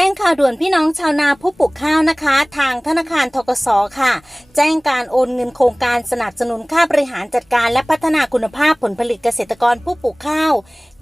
จ้งข่าวด่วนพี่น้องชาวนาผู้ปลูกข้าวนะคะ ทางธนาคารทกสค่ะ แจ้งการโอนเงินโครงการสนับสนุนค่าบริหารจัดการและพัฒนาคุณภาพผลผลิตเกษตรกรผู้ปลูกข้าว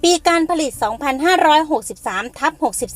ปีการผลิต 2563 ทับ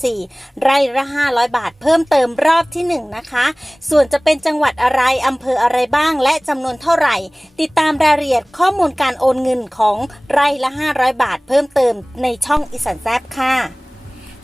64 ไร่ละ 500 บาทเพิ่มเติมรอบที่ 1 นะคะ ส่วนจะเป็นจังหวัดอะไรอำเภออะไรบ้าง และจำนวนเท่าไหร่ ติดตามรายละเอียดข้อมูลการโอนเงินของไร่ละ 500 บาทเพิ่มเติมในช่องอีสานแซบค่ะ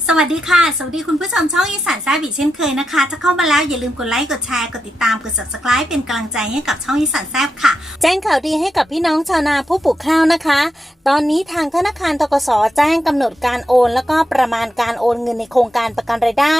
สวัสดีค่ะ สวัสดีคุณผู้ชมช่องอีสานแซ่บอีกเช่นเคยนะคะ ถ้าเข้ามาแล้วอย่าลืมกดไลค์ กดแชร์ กดติดตาม กด subscribe เป็นกำลังใจให้กับช่องอีสานแซ่บค่ะ แจ้งข่าวดีให้กับพี่น้องชาวนาผู้ปลูกข้าวนะคะ ตอนนี้ทางธนาคารทกสแจ้งกำหนดการโอน แล้วก็ประมาณการโอนเงินในโครงการประกันรายได้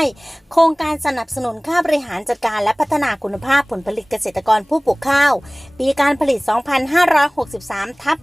โครงการสนับสนุนค่าบริหารจัดการและพัฒนาคุณภาพผลผลิตเกษตรกรผู้ปลูกข้าว ปีการผลิต 2563ทับ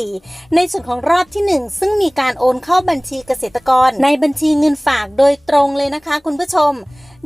64 ในส่วนของรอบที่ 1 ซึ่งมีการโอนเข้าบัญชีเกษตรกรในบัญชีเงินฝากโดยตรงเลยนะคะ คุณผู้ชม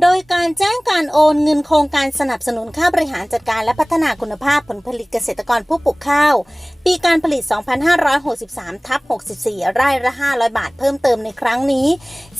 โดยการแจ้งการโอนเงินโครงการสนับสนุนค่าบริหารจัดการและพัฒนาคุณภาพผลผลิตเกษตรกรผู้ปลูกข้าว ปีการผลิต 2563 ทับ 64 ไร่ละ 500 บาทเพิ่มเติมในครั้งนี้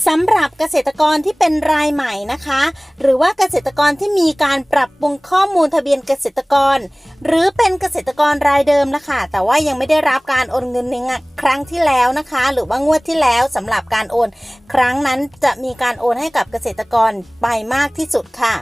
สำหรับเกษตรกรที่เป็นรายใหม่นะคะ หรือว่าเกษตรกรที่มีการปรับปรุงข้อมูลทะเบียนเกษตรกร หรือเป็นเกษตรกรรายเดิมนะคะแต่ว่ายังไม่ได้รับการโอนเงินในครั้งที่แล้วนะคะ หรือว่างวดที่แล้วสำหรับการโอน ครั้งนั้นจะมีการโอนให้กับเกษตรกรไปมากที่สุดค่ะ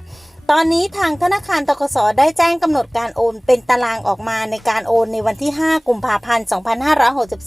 ตอนนี้ทางธนาคารตกสได้แจ้งกำหนดการโอนเป็นตารางออกมาในการโอนในวันที่ 5 กุมภาพันธ์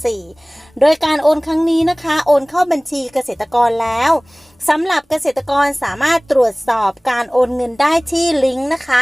2564 โดยการโอนครั้งนี้นะคะ โอนเข้าบัญชีเกษตรกรแล้ว สำหรับเกษตรกรสามารถตรวจสอบการโอนเงินได้ที่ลิงก์นะคะ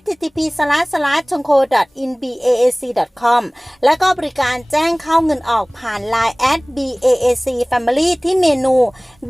http c h o n k o in baac com และก็บริการแจ้งเข้าเงินออกผ่าน Line at baac family ที่เมนู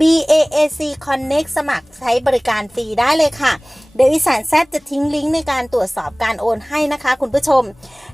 baac connect สมัครใช้บริการฟรีได้เลยค่ะ เดี๋ยวอีสานแซดจะทิ้งลิงก์ในการตรวจสอบการโอนให้นะคะคุณผู้ชม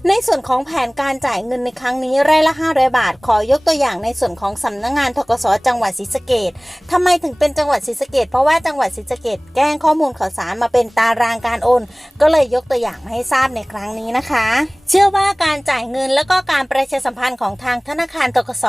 ในส่วนของแผนการจ่ายเงินในครั้งนี้ไร่ละ 500 บาท ขอยกตัวอย่างในส่วนของสำนักงงานทกสจังหวัดศรีสะเกดทำไมถึงเป็นจังหวัดศรีสะเกดเพราะว่าจังหวัดศรีสะเกดแจ้งข้อมูลข่าวสารมาเป็นตารางการโอน ก็เลยยกตัวอย่างมาให้ทราบในครั้งนี้นะคะ เชื่อว่าการจ่ายเงินแล้วก็การประชาสัมพันธ์ของทางธนาคารตกส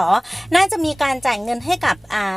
น่าจะมีการจ่ายเงินให้กับ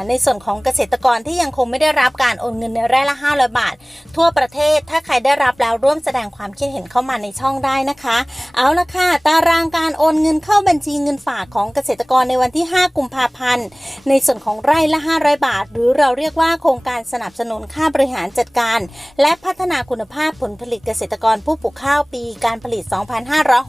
ในส่วนของเกษตรกรที่ยังคงไม่ได้รับการโอนเงินในไร่ละ500บาท ทั่วประเทศถ้าใครได้รับแล้วร่วมแสดงความคิดเห็นเข้ามาในช่องได้นะคะ เอาละค่ะ ตารางการโอนเงินเข้าบัญชีเงินฝากของเกษตรกรในวันที่ 5 กุมภาพันธ์ ในส่วนของไร่ละ 500 บาท หรือเราเรียกว่าโครงการสนับสนุนค่าบริหารจัดการ และพัฒนาคุณภาพผลผลิตเกษตรกรผู้ปลูกข้าวปีการผลิต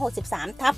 2563ทับ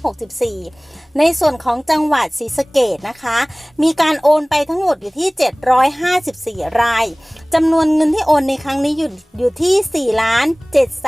64 ในส่วนของจังหวัดศรีสะเกดนะคะ มีการโอนไปทั้งหมดอยู่ที่ 754 รายจำนวนเงินที่โอนในครั้งนี้อยู่อยู่ที่4ล้าน7 4 8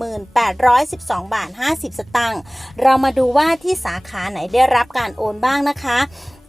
1 2 บาท 50 สตางค์เรามาดูว่าที่สาขาไหนได้รับการโอนบ้างนะคะ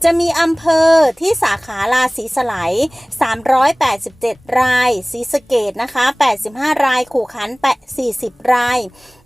จะมีอำเภอที่สาขาราศีสไลย387 รายศรีสะเกดนะคะ 85 ราย ขู่ขันแปะ40 ราย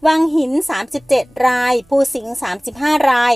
วังหิน 37 ราย ภูสิงห์35 ราย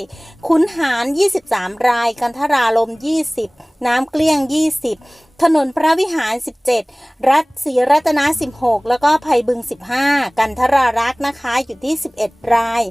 ขุนหาร 23 ราย กันทราลม 20 น้ำเกลี้ยง 20 ถนนพระวิหาร 17 รัฐศรีรัตนา 16 แล้วก็ภัยบึง 15 กันทรารักษ์นะคะ อยู่ที่ 11 ราย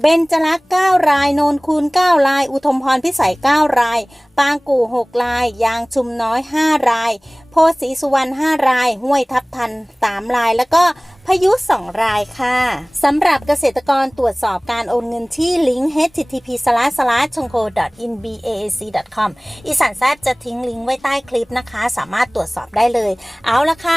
เบญจลักษ์9ราย โนนคูณ 9 ราย อุทมพรพิสัย 9 ราย ปางกู่ 6 ราย ยางชุมน้อย 5 ราย โพธิ์ศรีสุวรรณ 5 ราย ห้วยทับทัน 3 ราย แล้วก็พายุ 2 รายค่ะสำหรับเกษตรกรตรวจสอบการโอนเงินที่ลิงก์ http c h o n k o in baac com อีสานแซบจะทิ้งลิงก์ไว้ใต้คลิปนะคะสามารถตรวจสอบได้เลย เอาละค่ะ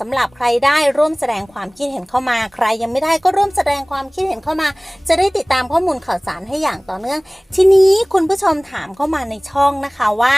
สำหรับใครได้ร่วมแสดงความคิดเห็นเข้ามา ใครยังไม่ได้ก็ร่วมแสดงความคิดเห็นเข้ามา จะได้ติดตามข้อมูลข่าวสารให้อย่างต่อเนื่อง ทีนี้คุณผู้ชมถามเข้ามาในช่องนะคะว่า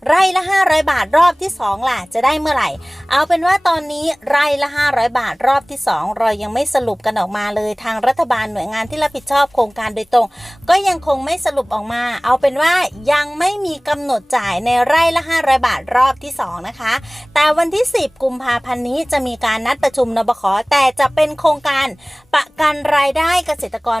ไร่ละ 500 บาทรอบที่ 2 ล่ะ จะได้เมื่อไหร่ เอาเป็นว่าตอนนี้ไร่ละ 500 บาทรอบที่ 2 เรายังไม่สรุปกันออกมาเลยทางรัฐบาลหน่วยงานที่รับผิดชอบโครงการโดยตรง ก็ยังคงไม่สรุปออกมา เอาเป็นว่ายังไม่มีกำหนดจ่ายในไร่ละ 500 บาทรอบที่ 2 นะคะ แต่วันที่ 10 กุมภาพันธ์นี้จะมีการนัดประชุมนบขแต่จะเป็นโครงการประกันรายได้เกษตรกร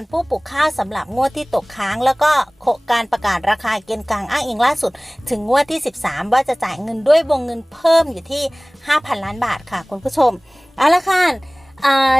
ผู้ปลูกข้าวสำหรับงวดที่ตกค้าง แล้วก็การประกาศราคาเกณฑ์กลางอ้างอิงล่าสุด ถึงงวดที่13ว่าจะจ่ายเงินด้วยวงเงินเพิ่มอยู่ที่ 5,000 ล้านบาทค่ะคุณผู้ชมเอาละค่ะ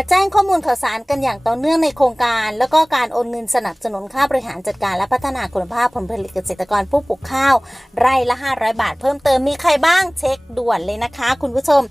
แจ้งข้อมูลข่าวสารกันอย่างต่อเนื่องในโครงการ แล้วก็การโอนเงินสนับสนุนค่าบริหารจัดการและพัฒนาคุณภาพผลผลิตเกษตรกรผู้ปลูกข้าว ไร่ละ 500 บาท เพิ่มเติมมีใครบ้างเช็คด่วนเลยนะคะ คุณผู้ชม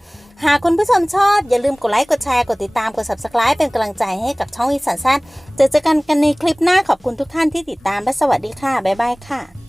หากคุณผู้ชมชอบ อย่าลืมกดไลค์กดแชร์กดติดตามกด subscribe เป็นกำลังใจให้กับช่องอีสานแซ่บเจอเจอกันกันในคลิปหน้าขอบคุณทุกท่านที่ติดตามและสวัสดีค่ะบ๊ายบายค่ะ